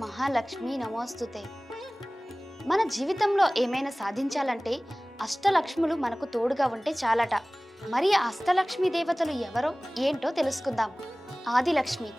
మహాలక్ష్మి నమోస్తుతే. మన జీవితంలో ఏమైనా సాధించాలంటే అష్టలక్ష్ములు మనకు తోడుగా ఉంటే చాలట. మరి అష్టలక్ష్మి దేవతలు ఎవరో ఏంటో తెలుసుకుందాం. ఆదిలక్ష్మి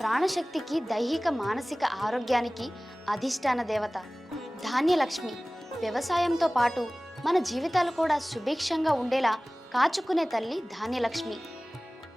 ప్రాణశక్తికి దైహిక మానసిక ఆరోగ్యానికి అధిష్టాన దేవత. ధాన్యలక్ష్మి వ్యవసాయంతో పాటు మన జీవితాలు కూడా సుభిక్షంగా ఉండేలా కాచుకునే తల్లి ధాన్యలక్ష్మి.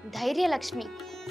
ధైర్యలక్ష్మి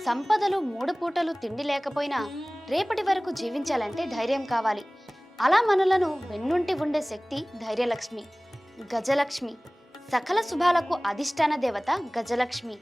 సంపదలు మూడు పూటలు తిండి లేకపోయినా రేపటి వరకు జీవించాలంటే ధైర్యం కావాలి. అలా మనలను వెన్నుంటి ఉండే శక్తి ధైర్యలక్ష్మి గజలక్ష్మి సకల శుభాలకు అధిష్టాన దేవత గజలక్ష్మి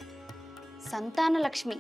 సంతానలక్ష్మి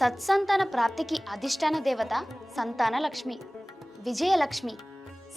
సత్సంతాన ప్రాప్తికి అధిష్టాన దేవత సంతానలక్ష్మి విజయలక్ష్మి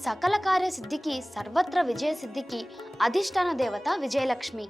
సకల కార్యసిద్ధికి సర్వత్ర విజయసిద్ధికి అధిష్టాన దేవత విజయలక్ష్మి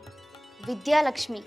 విద్యాలక్ష్మి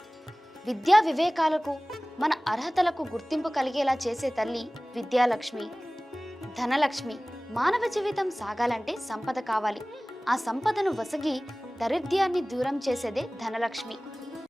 విద్యా వివేకాలకు మన అర్హతలకు గుర్తింపు కలిగేలా చేసే తల్లి విద్యాలక్ష్మి ధనలక్ష్మి మానవ జీవితం సాగాలంటే సంపద కావాలి. ఆ సంపదను వసగి దరిద్ర్యాన్ని దూరం చేసేదే ధనలక్ష్మి.